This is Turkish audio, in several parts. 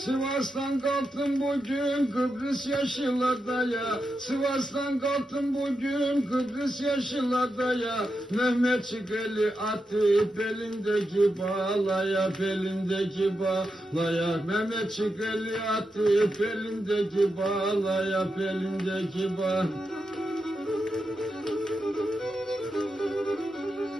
Sivas'tan kalktım bugün Kıbrıs yaşlılarda ya Sivas'tan kalktım bugün Kıbrıs yaşlılarda ya Mehmetçik eli attı belindeki bağlaya belindeki bağlaya. Mehmetçik eli attı belindeki bağlaya belindeki bağ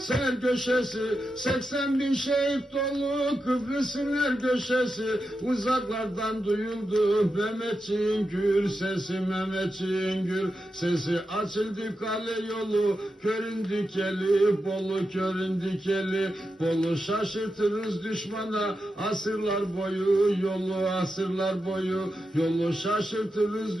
Ser köşesi 80 bin şehit dolu Kıbrıs'ın her köşesi. Uzaklardan duyuldu Mehmetçiğin gür sesi Mehmetçiğin gür sesi. Açıldı kale yolu Köründü keli Bolu köründü keli Bolu şaşırtırız düşmana Asırlar boyu yolu Asırlar boyu. Yolu Şaşırtırız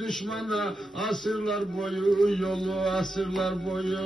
düşmana Asırlar boyu yolu Asırlar boyu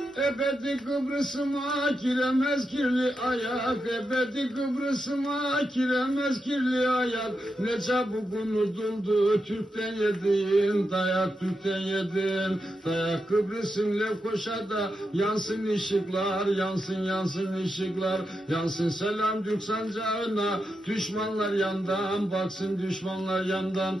Ebedi Kıbrıs'ıma giremez kirli ayak. Ebedi Kıbrıs'ıma giremez kirli ayak. Ne çabuk unutuldu Türk'ten yediğin dayak Türk'ten yediğin dayak Kıbrıs'ın Lefkoşa'da yansın ışıklar Yansın yansın ışıklar. Yansın selam Türk sancağına Düşmanlar yandan baksın düşmanlar yandan.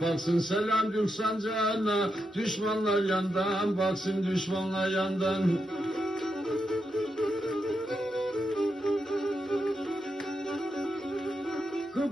Baksın selam Türk sancağına Düşmanlar yandan baksın düşmanlar yandan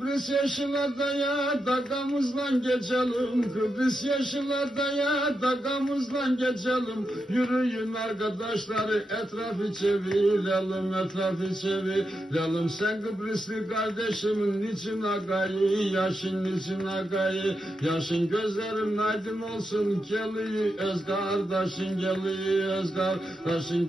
Kıbrıs yaşlılarda ya dagamızla geçelim. Kıbrıs yaşlılarda ya dagamızla geçelim. Yürüyün arkadaşları etrafı çevirelim etrafı çevirelim. Sen Kıbrıslı kardeşimin niçin agayı yaşın niçin agayı? Yaşın gözlerin aydın olsun geliyi öz kardeşin geliyi öz kardeşin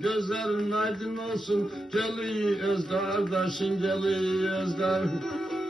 Gözlerin aydın olsun geliyi öz kardeşin geliyi öz kardeşin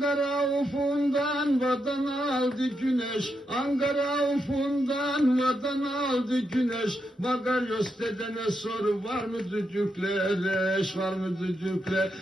Ankara ufundan vatan aldı güneş Ankara ufundan vatan aldı güneş. Magaryos dedene sor var mı düdükler eş var mı düdükler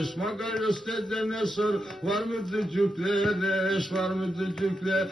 eş Magaryos dedene sor var mı düdükler eş var mı düdükler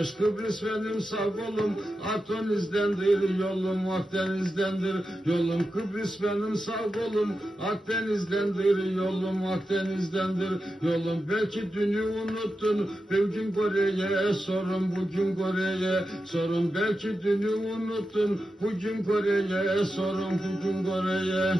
eş Kıbrıs benim sağ kolum. Akdeniz'dendir yolum Akdeniz'dendir. Yolum Kıbrıs benim sağ kolum. Akdeniz'dendir yolum Akdeniz'dendir. Yolum Belki dünü unuttun. Bugün Kore'ye sorun bugün Kore'ye sorun Belki dünü unuttun. Bugün Kore'ye sorun bugün Kore'ye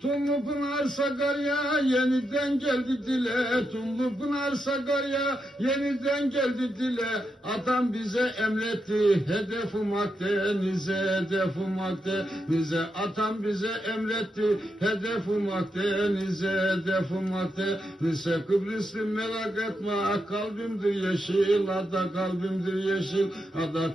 Tumlu Pınar Sakarya yeniden geldi dile. Tumlu Pınar Sakarya yeniden geldi dile. Adam bize emretti hedefim Akdeniz'e hedefim Akdeniz'e Atam bize emretti hedefim Akdeniz'e hedefim Akdeniz'e Kıbrıslı merak etme kalbimdir yeşil ada kalbimdir yeşil. Ada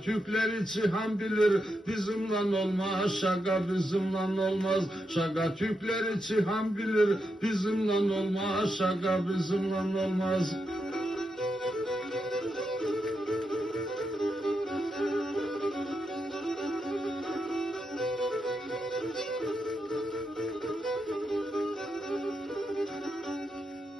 Türkler içi ham bilir bizimle olmaz şaka bizimle olmaz. Şaka Türkler içi ham bilir bizimle olmaz şaka bizimle olmaz